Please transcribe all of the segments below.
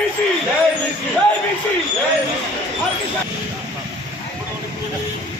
ABC! ABC! ABC! ABC! ABC!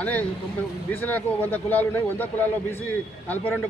అనే బీసీలకు వంద కులాలు ఉన్నాయి. వంద కులాల్లో బీసీ నలభై రెండు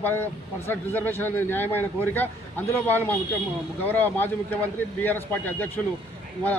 పర్సెంట్ రిజర్వేషన్ అనేది న్యాయమైన కోరిక. అందులో భాగంగా మా ముఖ్య గౌరవ మాజీ ముఖ్యమంత్రి బీఆర్ఎస్ పార్టీ అధ్యక్షులు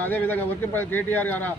అదేవిధంగా వర్కింగ్ కేటీఆర్ గారు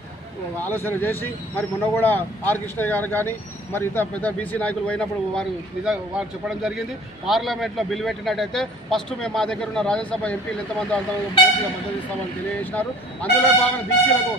ఆలోచన చేసి మరి మొన్న కూడా ఆర్ కృష్ణయ్య గారు కానీ మరి ఇతర పెద్ద బీసీ నాయకులు పోయినప్పుడు వారు నిజ వారు చెప్పడం జరిగింది. పార్లమెంట్లో బిల్ పెట్టినట్టయితే ఫస్ట్ మేము మా దగ్గర ఉన్న రాజ్యసభ ఎంపీలు ఎంతమంది అంతమంది పూర్తిగా మద్దతు ఇస్తామని తెలియజేసినారు. అందులో భాగంగా బీసీలకు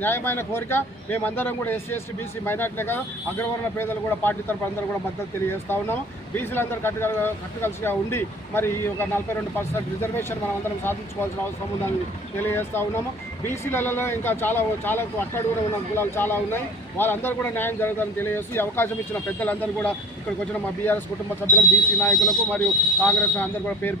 న్యాయమైన కోరిక. మేమందరం కూడా ఎస్సీ ఎస్టీ బీసీ మైనార్టీలే కదా. అగ్రవర్ణ పేదలు కూడా పార్టీ తరపు అందరూ కూడా మద్దతు తెలియజేస్తూ ఉన్నాము. బీసీలందరూ కట్టుగా కట్టుకలిసిగా ఉండి మరి ఈ ఒక నలభై రెండు పర్సెంట్ రిజర్వేషన్ మనం అందరం సాధించుకోవాల్సిన అవసరం ఉందని తెలియజేస్తూ ఉన్నాము. బీసీలలో ఇంకా చాలా చాలా అట్టడుగున ఉన్న కులాలు చాలా ఉన్నాయి. వాళ్ళందరూ కూడా న్యాయం జరుగుతుందని తెలియజేస్తూ ఈ అవకాశం ఇచ్చిన పెద్దలందరూ కూడా ఇక్కడికి వచ్చిన మా బీఆర్ఎస్ కుటుంబ సభ్యులకు బీసీ నాయకులకు మరియు కాంగ్రెస్ అందరూ కూడా పేరు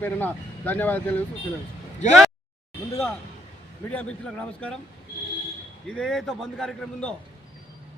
పేరున ధన్యవాదాలు తెలియజేస్తూ తెలియజేస్తాం ముందుగా మీడియా మిత్రులకు నమస్కారం. ఇదేదైతే బంద్ కార్యక్రమం ఉందో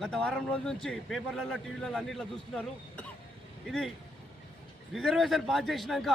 గత వారం రోజుల నుంచి పేపర్లలో టీవీలలో అన్నిట్లో చూస్తున్నారు. ఇది రిజర్వేషన్ పాస్ చేసినాక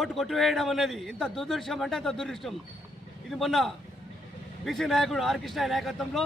ఓటు కొట్టివేయడం అనేది ఇంత దురదృష్టం అంటే అంత దురదృష్టం. ఇది మొన్న బీసీ నాయకుడు ఆర్ కృష్ణ నాయకత్వంలో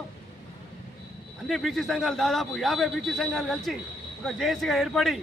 అన్ని బీసీ సంఘాలు దాదాపు యాభై బీసీ సంఘాలు కలిసి ఒక జేఏసీగా ఏర్పడి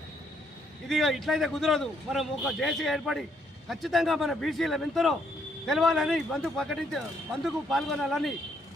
ఇది ఇట్లయితే కుదరదు. మనం ఒక జేఏసీగా ఏర్పడి ఖచ్చితంగా మన బీసీల ఎంతనో గెలవాలని బంధుకు ప్రకటించ బంధుకు పాల్గొనాలని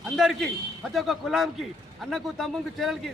అందరికీ ప్రతి ఒక్క కులాంకి అన్నకు తమ్మునికి చెల్లెలకి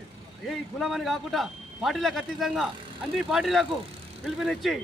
ఏ కులం అని కాకుండా పార్టీలకు అతీతంగా అన్ని పార్టీలకు పిలుపునిచ్చి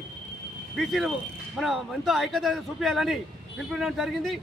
బీసీలు మన ఎంతో ఐక్యత చూపించాలని పిలుపునివ్వడం జరిగింది.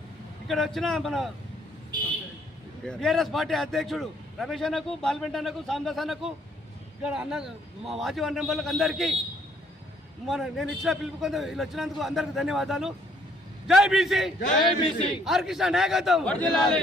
ఇక్కడ వచ్చిన మన బీఆర్ఎస్ పార్టీ అధ్యక్షుడు రమేష్ అన్నకు బాల్మెంట్ అన్నకు సామదాస్ అన్నకు ఇక్కడ అన్న మా వాజీ వన్ అందరికీ మన నేను ఇచ్చిన పిలుపు కొంత వీళ్ళు వచ్చినందుకు అందరికి ధన్యవాదాలు. జై బీసీ! జై బీసీ! హరికృష్ణ నాయకత్వం!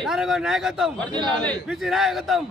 నారాయణ నాయకత్వం! బీసీ నాయకత్వం!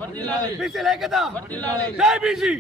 బీసీ ఐక్యత జై బీసీ!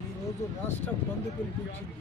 ఈరోజు రాష్ట్రం బంద్ పిలిపించింది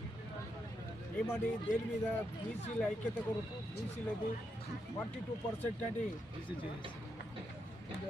ఏమని దేని మీద బీసీల ఐక్యత కొరకు బీసీలది ఫార్టీ టూ పర్సెంట్ అని ఇది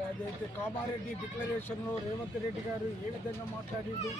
అదైతే కామారెడ్డి డిక్లరేషన్లో రేవంత్ రెడ్డి గారు ఏ విధంగా మాట్లాడిండు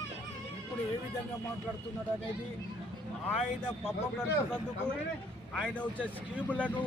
ఇప్పుడు ఏ విధంగా మాట్లాడుతున్నాడు అనేది ఆయన పబ్బం గడుపుతందుకు ఆయన వచ్చే స్కీములను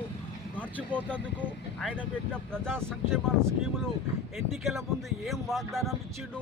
మర్చిపోతందుకు ఆయన పెట్టిన ప్రజా సంక్షేమ స్కీములు ఎన్నికల ముందు ఏం వాగ్దానం ఇచ్చిండు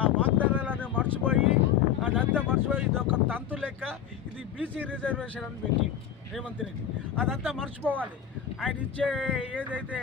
ఆ వాగ్దానాలను మర్చిపోయి అదంతా మర్చిపోయి ఇది ఒక తంతు లెక్క ఇది బీసీ రిజర్వేషన్ అని పెట్టి రేవంత్ రెడ్డి. అదంతా మర్చిపోవాలి. ఆయన ఇచ్చే ఏదైతే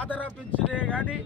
ఆధార పెంచినే కానీ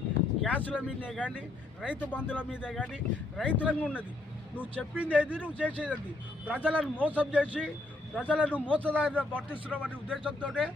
గ్యాసుల మీదనే కానీ రైతు బంధుల మీదే కానీ రైతులంగా ఉన్నది. నువ్వు చెప్పింది ఏది? నువ్వు చేసేది. అది. ప్రజలను మోసం చేసి ప్రజలను మోసదారిన పట్టిస్తున్నామనే ఉద్దేశంతోనే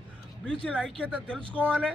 బీసీల ఐక్యత తెలుసుకోవాలి.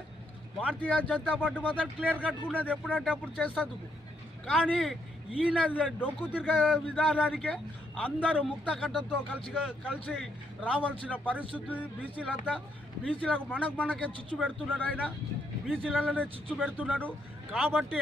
భారతీయ జనతా పార్టీ మాత్రం క్లియర్ కట్టుకున్నది ఎప్పుడంటే అప్పుడు చేస్తాను కానీ ఈయన డొక్కు తిరిగే విధానానికే అందరూ ముక్తకట్టంతో కలిసి కలిసి రావాల్సిన పరిస్థితి బీసీలంతా. బీసీలకు మనకు మనకే చిచ్చు పెడుతున్నాడు ఆయన. బీసీలలోనే చిచ్చు పెడుతున్నాడు. కాబట్టి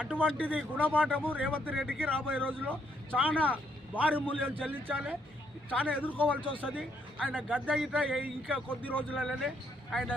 అటువంటిది గుణపాఠము రేవంత్ రెడ్డికి రాబోయే రోజుల్లో చాలా భారీ మూల్యం చెల్లించాలి. చాలా ఎదుర్కోవాల్సి వస్తుంది. ఆయన గద్ద గిట ఇంకా కొద్ది రోజులలోనే ఆయన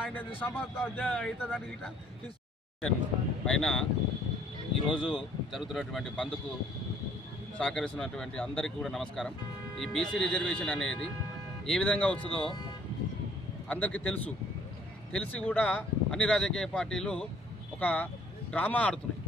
ఆయన సమర్థ అవుతుందని గిట పైన ఈరోజు జరుగుతున్నటువంటి బంద్కు సహకరిస్తున్నటువంటి అందరికీ కూడా నమస్కారం. ఈ బీసీ రిజర్వేషన్ అనేది ఏ విధంగా వస్తుందో అందరికీ తెలుసు. తెలిసి కూడా అన్ని రాజకీయ పార్టీలు ఒక డ్రామా ఆడుతున్నాయి.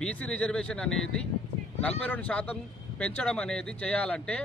బీసీ రిజర్వేషన్ అనేది నలభై రెండు శాతం పెంచడం అనేది చేయాలంటే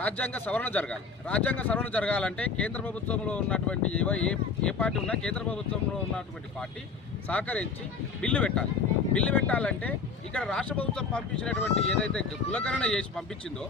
రాజ్యాంగ సవరణ జరగాలి. రాజ్యాంగ సవరణ జరగాలంటే కేంద్ర ప్రభుత్వంలో ఉన్నటువంటి ఏవో ఏ ఏ పార్టీ ఉన్నా కేంద్ర ప్రభుత్వంలో ఉన్నటువంటి పార్టీ సహకరించి బిల్లు పెట్టాలి. బిల్లు పెట్టాలంటే ఇక్కడ రాష్ట్ర ప్రభుత్వం పంపించినటువంటి ఏదైతే కులగణన చేసి పంపించిందో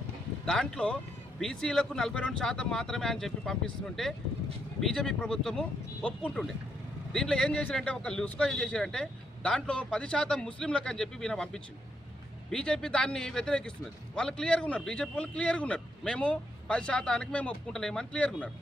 దాంట్లో బీసీలకు నలభై రెండు శాతం మాత్రమే అని చెప్పి పంపిస్తుంటే బీజేపీ ప్రభుత్వము ఒప్పుకుంటుండే. దీంట్లో ఏం చేశారంటే ఒక లుసుక ఏం చేశారంటే దాంట్లో పది శాతం ముస్లింలకు అని చెప్పి ఈయన పంపించింది బీజేపీ దాన్ని వ్యతిరేకిస్తున్నది. వాళ్ళు క్లియర్గా ఉన్నారు. బీజేపీ వాళ్ళు క్లియర్గా ఉన్నారు. మేము పది శాతానికి మేము ఒప్పుకుంటలేమని క్లియర్గా ఉన్నారు.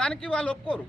దానికి వాళ్ళు ఒప్పుకోరు.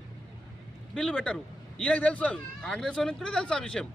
బిల్లు పెట్టరు. ఈయనకు తెలుసు కాంగ్రెస్ వాళ్ళకి కూడా తెలుసు ఆ విషయం.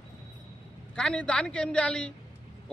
కానీ దానికి ఏం చేయాలి?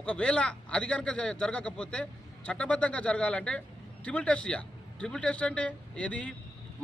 ఒకవేళ అది కనుక జరగకపోతే చట్టబద్ధంగా జరగాలంటే ట్రిపుల్ టెస్ట్ చేయాలి ట్రిపుల్ టెస్ట్ అంటే ఏది?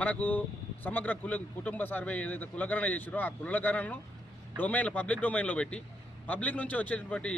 మనకు సమగ్ర కుల కుటుంబ సర్వే ఏదైతే కులగణన చేసిరో ఆ కులగణను డొమైన్ పబ్లిక్ డొమైన్లో పెట్టి పబ్లిక్ నుంచి వచ్చేటువంటి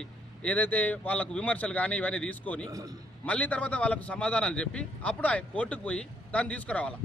ఏదైతే వాళ్ళకు విమర్శలు కానీ ఇవన్నీ తీసుకొని మళ్ళీ తర్వాత వాళ్ళకు సమాధానాలు చెప్పి అప్పుడు ఆ కోర్టుకు పోయి దాన్ని తీసుకురావాలా.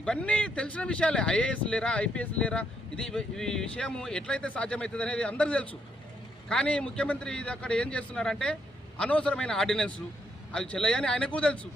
ఇవన్నీ తెలిసిన విషయాలే. ఐఏఎస్ లేరా ఐపీఎస్ లేరా ఇది ఈ విషయం ఎట్లయితే సాధ్యమవుతుంది అనేది అందరికీ తెలుసు. కానీ ముఖ్యమంత్రి ఇది అక్కడ ఏం చేస్తున్నారంటే అనవసరమైన ఆర్డినెన్స్లు. అవి చెల్లయని ఆయనకు తెలుసు.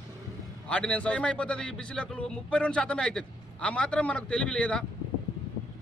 ఆర్డినెన్స్ ఏమైపోతుంది? బీసీలకు ముప్పై రెండు శాతమే అవుతుంది ఆ మాత్రం మనకు తెలివి లేదా?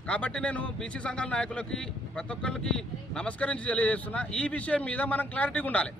కాబట్టి నేను బీసీ సంఘాల నాయకులకి ప్రతి ఒక్కరికి నమస్కరించి తెలియజేస్తున్నా ఈ విషయం మీద మనం క్లారిటీగా ఉండాలి.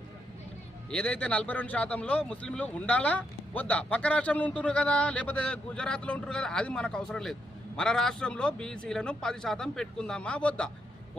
ఏదైతే నలభై రెండు శాతంలో ముస్లింలు ఉండాలా? వద్దా? పక్క రాష్ట్రంలో ఉంటున్నారు కదా? లేకపోతే గుజరాత్లో ఉంటున్నారు కదా? అది మనకు అవసరం లేదు. మన రాష్ట్రంలో బీసీలను పది శాతం పెట్టుకుందామా? వద్దా?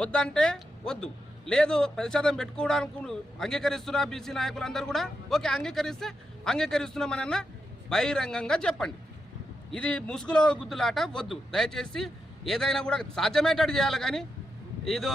వద్దంటే వద్దు. లేదు పది శాతం పెట్టుకోవడానికి అంగీకరిస్తున్నా బీసీ నాయకులందరూ కూడా? ఓకే అంగీకరిస్తే అంగీకరిస్తున్నామనన్నా బహిరంగంగా చెప్పండి. ఇది ముసుగులో గుద్దులాట వద్దు. దయచేసి ఏదైనా కూడా సాధ్యమేటట్టు చేయాలి కానీ ఏదో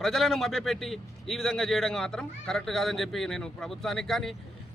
ప్రజలను మభ్యపెట్టి ఈ విధంగా చేయడం మాత్రం కరెక్ట్ కాదని చెప్పి నేను ప్రభుత్వానికి కానీ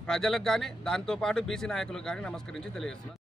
ప్రజలకు కానీ దాంతోపాటు బీసీ నాయకులకు కానీ నమస్కరించి తెలియజేస్తున్నాను.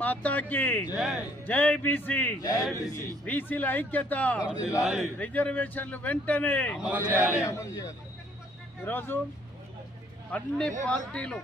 మాతాకి. జై. బీసీ. బీసీల ఐక్యత. రిజర్వేషన్లు వెంటనే. ఈరోజు అన్ని పార్టీలు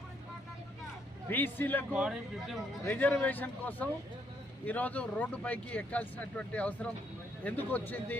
బీసీలకు రిజర్వేషన్ కోసం ఈరోజు రోడ్డుపైకి ఎక్కాల్సినటువంటి అవసరం ఎందుకు వచ్చింది?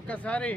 ఒకసారి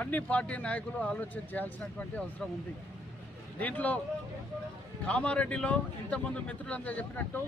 అన్ని పార్టీ నాయకులు ఆలోచన చేయాల్సినటువంటి అవసరం ఉంది. దీంట్లో కామారెడ్డిలో ఇంతకుముందు మిత్రులంతా చెప్పినట్టు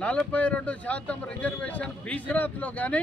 నలభై రెండు శాతం రిజర్వేషన్ గుజరాత్లో కానీ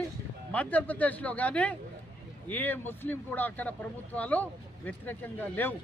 మధ్యప్రదేశ్లో కానీ ఏ ముస్లిం కూడా అక్కడ ప్రభుత్వాలు వ్యతిరేకంగా లేవు.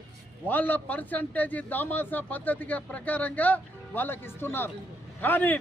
వాళ్ళ పర్సంటేజ్ దామాసా పద్ధతిగా ప్రకారంగా వాళ్ళకి ఇస్తున్నారు. కానీ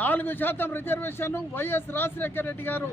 నాలుగు శాతం రిజర్వేషన్ వైఎస్ రాజశేఖర రెడ్డి గారు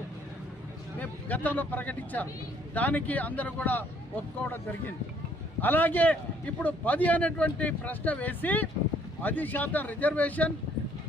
గతంలో ప్రకటించారు. దానికి అందరూ కూడా ఒప్పుకోవడం జరిగింది. అలాగే ఇప్పుడు పది అనేటువంటి ప్రశ్న వేసి పది శాతం రిజర్వేషన్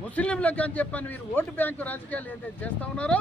ముస్లింలకు అని చెప్పని మీరు ఓటు బ్యాంకు రాజకీయాలు ఏదైతే చేస్తూ ఉన్నారో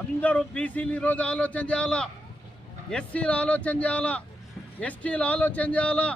అందరూ బీసీలు ఈరోజు ఆలోచన చేయాలా? ఎస్సీలు ఆలోచన చేయాలా? ఎస్టీలు ఆలోచన చేయాలా?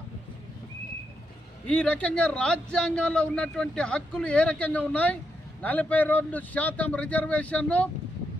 ఈ రకంగా రాజ్యాంగంలో ఉన్నటువంటి హక్కులు ఏ రకంగా ఉన్నాయి? నలభై రెండు శాతం రిజర్వేషన్ను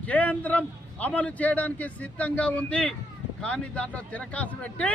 కేంద్రం అమలు చేయడానికి సిద్ధంగా ఉంది. కానీ దాంట్లో తిరకాసు పెట్టి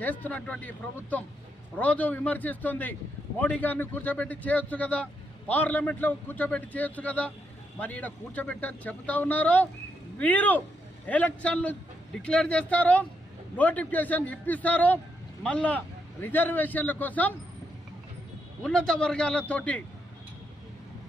చేస్తున్నటువంటి ప్రభుత్వం రోజు విమర్శిస్తుంది. మోడీ గారిని కూర్చోబెట్టి చేయొచ్చు కదా? పార్లమెంట్లో కూర్చోబెట్టి చేయొచ్చు కదా? మరి ఈడ కూర్చోబెట్టని చెబుతా ఉన్నారు? మీరు ఎలక్షన్లు డిక్లేర్ చేస్తారో? నోటిఫికేషన్ ఇప్పిస్తారో? మళ్ళా రిజర్వేషన్ల కోసం ఉన్నత వర్గాలతోటి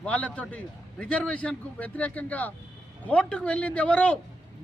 వాళ్ళతోటి రిజర్వేషన్కు వ్యతిరేకంగా కోర్టుకు వెళ్ళింది ఎవరు?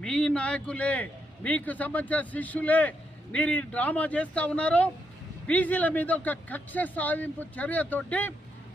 మీ నాయకులే మీకు సంబంధించిన శిష్యులే. మీరు ఈ డ్రామా చేస్తూ ఉన్నారు? బీసీల మీద ఒక కక్ష సాధింపు చర్యతోటి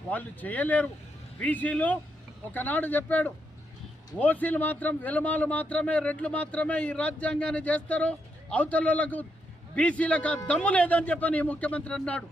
వాళ్ళు చేయలేరు. బీసీలు ఒకనాడు చెప్పాడు ఓసీలు మాత్రం వెలమాలు మాత్రమే రెడ్లు మాత్రమే ఈ రాజ్యాంగాన్ని చేస్తారు. అవతలకు బీసీలకు దమ్ము లేదని చెప్పని ముఖ్యమంత్రి అన్నాడు.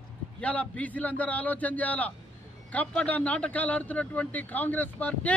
ఇలా బీసీలందరూ ఆలోచన చేయాలా? కప్పట నాటకాలు ఆడుతున్నటువంటి కాంగ్రెస్ పార్టీ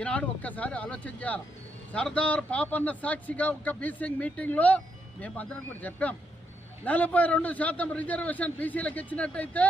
ఈనాడు ఒక్కసారి ఆలోచన చేయాలి? సర్దార్ పాపన్న సాక్షిగా ఒక బీసీ మీటింగ్లో మేమందరం కూడా చెప్పాం. నలభై రెండు శాతం రిజర్వేషన్ బీసీలకు ఇచ్చినట్టయితే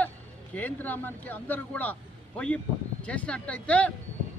కేంద్రానికి అందరూ కూడా పొయ్యి చేసినట్టయితే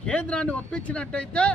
కేంద్రాన్ని ఒప్పించినట్టయితే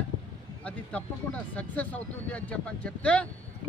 అది తప్పకుండా సక్సెస్ అవుతుంది అని చెప్పని చెప్తే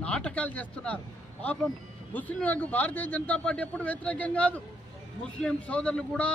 నాటకాలు చేస్తున్నారు. పాపం ముస్లింలకు భారతీయ జనతా పార్టీ ఎప్పుడు వ్యతిరేకం కాదు. ముస్లిం సోదరులు కూడా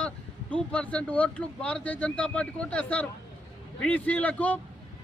టూ పర్సెంట్ ఓట్లు భారతీయ జనతా పార్టీ కొట్టేస్తారు. బీసీలకు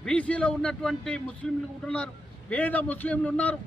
బీసీలో ఉన్నటువంటి ముస్లింలు ఉంటున్నారు పేద ముస్లింలు ఉన్నారు.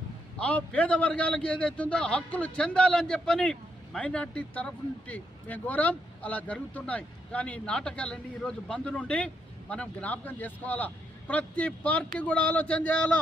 ఆ పేద వర్గాలకు ఏదైతుందో ఉందో హక్కులు చెందాలని చెప్పని మైనార్టీ తరఫు నుండి మేము ఘోరం అలా జరుగుతున్నాయి. కానీ ఈ నాటకాలన్నీ ఈరోజు బంద్ నుండి మనం జ్ఞాపకం చేసుకోవాలా? ప్రతి పార్టీ కూడా ఆలోచన చేయాలా?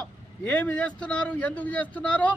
ఏమి చేస్తున్నారు? ఎందుకు చేస్తున్నారు?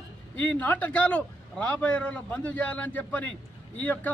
ఈ నాటకాలు రాబోయే రోజుల్లో బంద్ చేయాలని చెప్పని ఈ యొక్క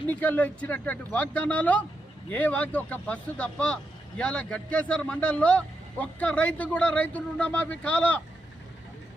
ఎన్నికల్లో ఇచ్చినటువంటి వాగ్దానాలు ఏ వాగ్దా ఒక బస్సు తప్ప ఇవాళ గట్కేశ్వర మండల్లో ఒక్క రైతు కూడా రైతులు రుణమాఫీ కాలా?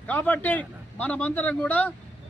కాబట్టి మనమందరం కూడా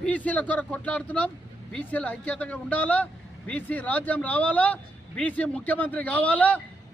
బీసీల కొరకు కొట్లాడుతున్నాం. బీసీల ఐక్యతగా ఉండాలా? బీసీ రాజ్యం రావాలా? బీసీ ముఖ్యమంత్రి కావాలా?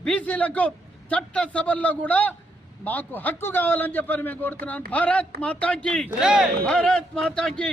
బీసీలకు చట్టసభల్లో కూడా మాకు హక్కు కావాలని చెప్పని మేము కోరుతున్నాం. భారత్ మాతాకి భారత్ మాతాకి